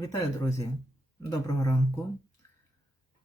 Вітаю, друзі! Доброго ранку.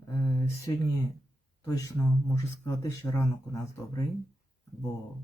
Е, Сьогодні точно можу сказати, що ранок у нас добрий, бо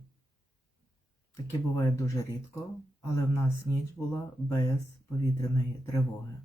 таке буває дуже рідко, але в нас ніч була без повітряної тривоги.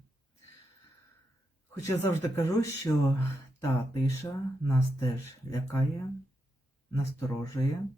Хоча завжди кажу, що та тиша нас теж лякає, насторожує,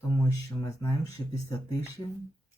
тому що ми знаємо, що після тиші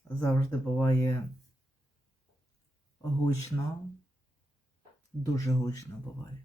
завжди буває гучно, дуже гучно буває.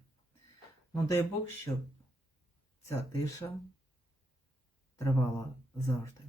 Ну, дай Бог, щоб ця тиша тривала завжди.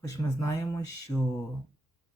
Хоч ми знаємо, що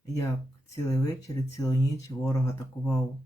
як цілий вечір і цілу ніч ворог атакував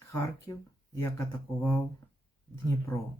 Харків, як атакував Дніпро.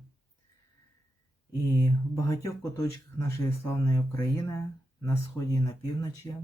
І в багатьох куточках нашої славної України на сході і на півночі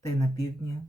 та й на півдні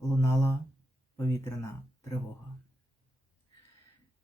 лунала повітряна тривога.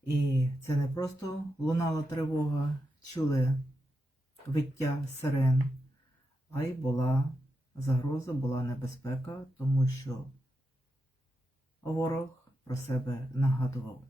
І це не просто лунала тривога, чули виття сирен, а й була загроза, була небезпека, тому що ворог про себе нагадував.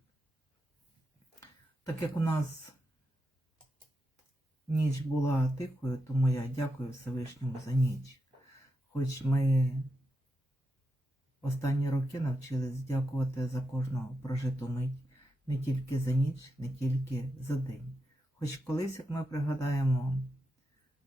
Так як у нас ніч була тихою, тому я дякую Всевишньому за ніч. Хоч ми останні роки навчились дякувати за кожну прожиту мить, не тільки за ніч, не тільки за день. Хоч колись, як ми пригадаємо,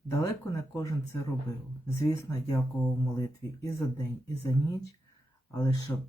далеко не кожен це робив. Звісно, дякував молитві і за день, і за ніч, але щоб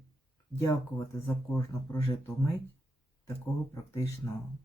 дякувати за кожну прожиту мить, такого практично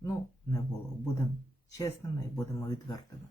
ну, не було. Будемо чесними і будемо відвертими.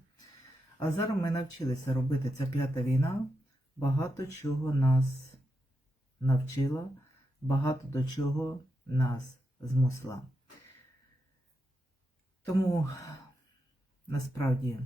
А зараз ми навчилися робити ця клята війна, багато чого нас навчила, багато до чого нас змусила. Тому насправді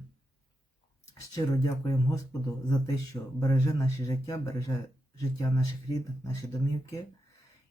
щиро дякуємо Господу за те, що береже наше життя, береже життя наших рідних, наші домівки,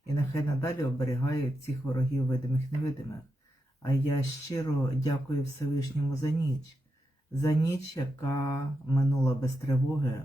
і нехай надалі оберігає цих ворогів видимих невидимих. А я щиро дякую Всевишньому за ніч, за ніч, яка минула без тривоги,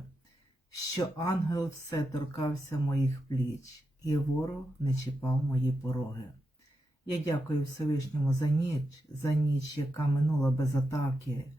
що ангел все торкався моїх пліч, і ворог не чіпав мої пороги. Я дякую Всевишньому за ніч, за ніч, яка минула без атаки.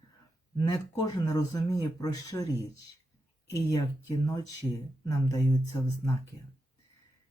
Не кожен розуміє, про що річ, і як ті ночі нам даються взнаки.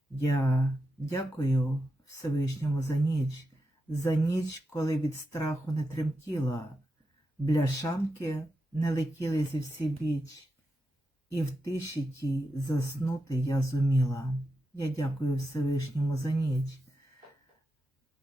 Я дякую Всевишньому за ніч, за ніч, коли від страху не тремтіла, бляшанки не летіли зі всі біч, і в тиші тій заснути я зуміла. Я дякую Всевишньому за ніч,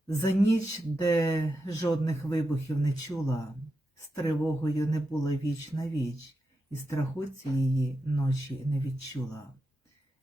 за ніч, де жодних вибухів не чула, з тривогою не була віч на віч, і страху цієї ночі не відчула.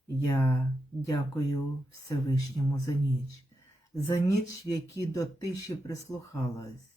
Я дякую Всевишньому за ніч, за ніч, в якій до тиші прислухалась,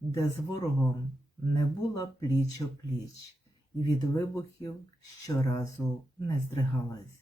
де з ворогом не була пліч о пліч, і від вибухів щоразу не здригалась.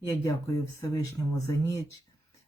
Я дякую Всевишньому за ніч,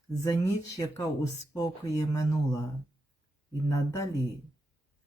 за ніч, яка у спокої минула, і надалі,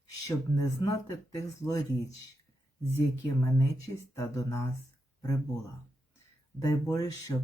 щоб не знати тих злоріч, з якими нечисть та до нас прибула. Дай Боже, щоб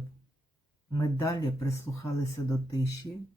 ми далі прислухалися до тиші,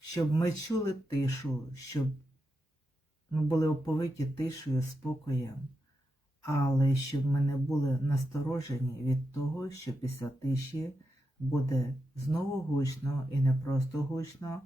щоб ми чули тишу, щоб ми були оповиті тишою, спокоєм, але щоб ми не були насторожені від того, що після тиші буде знову гучно і не просто гучно,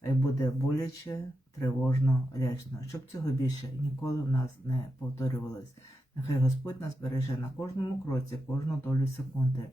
а й буде боляче, тривожно, лячно, щоб цього більше ніколи в нас не повторювалось. Нехай Господь нас береже на кожному кроці, кожну долю секунди.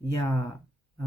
Я е,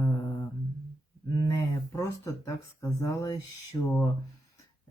не просто так сказала, що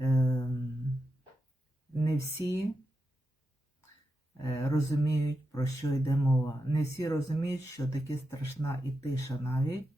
е, не всі розуміють, про що йде мова. Не всі розуміють, що таке страшна і тиша навіть.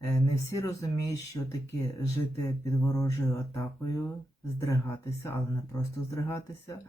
Е, Не всі розуміють, що таке жити під ворожою атакою, здригатися, але не просто здригатися,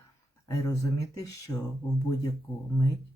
а й розуміти, що в будь-яку мить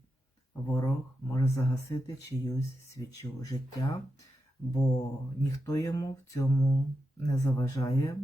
ворог може загасити чиюсь свічу життя, бо ніхто йому в цьому не заважає,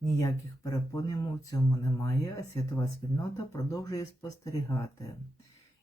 ніяких перепон йому в цьому немає, а світова спільнота продовжує спостерігати.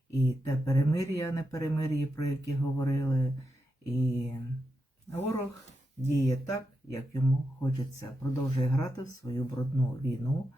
І те перемир'я, не перемир'я, про яке говорили, і ворог діє так, як йому хочеться. Продовжує грати в свою брудну війну.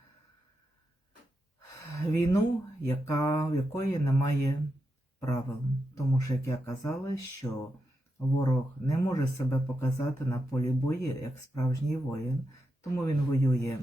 Війну, яка, в якої немає правил. Тому що, як я казала, що ворог не може себе показати на полі бою як справжній воїн, тому він воює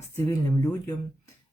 з цивільним людям,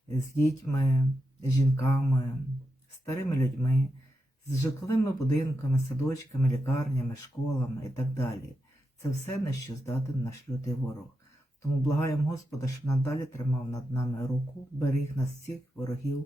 з дітьми, з жінками, старими людьми, з житловими будинками, садочками, лікарнями, школами і так далі. Це все, на що здатен наш лютий ворог. Тому благаємо Господа, щоб надалі тримав над нами руку, беріг нас всіх ворогів,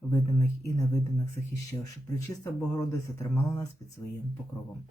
видимих і невидимих захищав, щоб причиста Богородиця тримала нас під своїм покровом.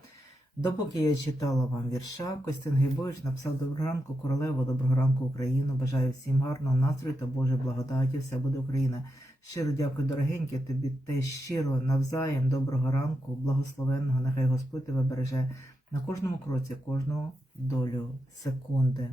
Допоки я читала вам вірша, Костян Грибович написав Доброго ранку, королево, доброго ранку, Україну. Бажаю всім гарного настрою та Божої благодаті. Все буде Україна. Щиро дякую, дорогенькі, тобі теж щиро навзаєм. Доброго ранку, благословенного. Нехай Господь тебе береже на кожному кроці, кожну долю секунди.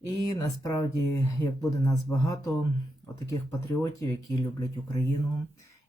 І насправді, як буде нас багато, отаких патріотів, які люблять Україну,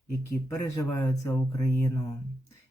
які переживають за Україну,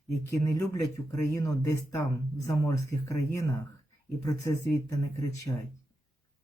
які не люблять Україну десь там, в заморських країнах, і про це звідти не кричать,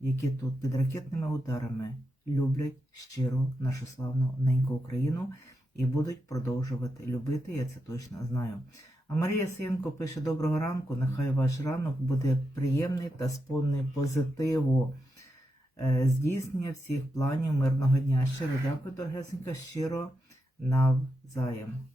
які тут під ракетними ударами люблять щиро нашу славну неньку Україну і будуть продовжувати любити, я це точно знаю. А Марія Синко пише: Доброго ранку, нехай ваш ранок буде приємний та сповнений позитиву. Е, Здійснення всіх планів мирного дня. Щиро дякую, дорогесенька, щиро навзаєм.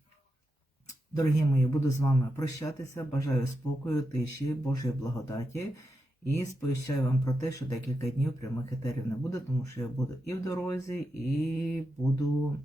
Дорогі мої, буду з вами прощатися. Бажаю спокою, тиші, Божої благодаті. І сповіщаю вам про те, що декілька днів прямих етерів не буде, тому що я буду і в дорозі, і буду,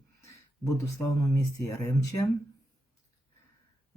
буду в славному місті Яремче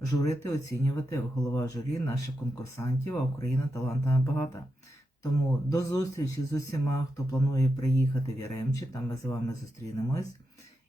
журити, оцінювати голова журі наших конкурсантів, а Україна талантами багата. Тому до зустрічі з усіма, хто планує приїхати в Яремче, там ми з вами зустрінемось.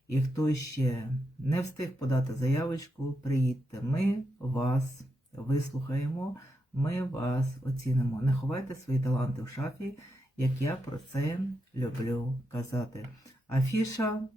І хто ще не встиг подати заявочку, приїдьте. Ми вас вислухаємо, ми вас оцінимо. Не ховайте свої таланти в шафі, як я про це люблю казати. Афіша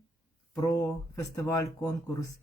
про фестиваль, конкурс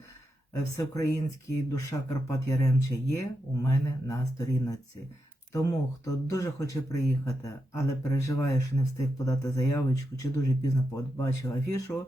е, Всеукраїнський душа Карпат Яремче є у мене на сторінці. Тому, хто дуже хоче приїхати, але переживає, що не встиг подати заявочку, чи дуже пізно побачив афішу,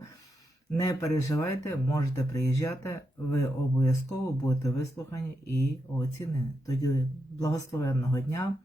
не переживайте, можете приїжджати, ви обов'язково будете вислухані і оцінені. Тоді благословенного дня,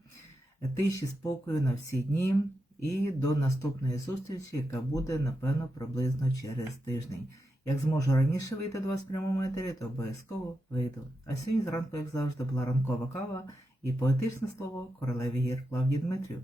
тиші, спокою на всі дні і до наступної зустрічі, яка буде, напевно, приблизно через тиждень. Як зможу раніше вийти до вас в прямому етері, то обов'язково вийду. А сьогодні зранку, як завжди, була ранкова кава і поетичне слово королеві гір Клавдії Дмитрів.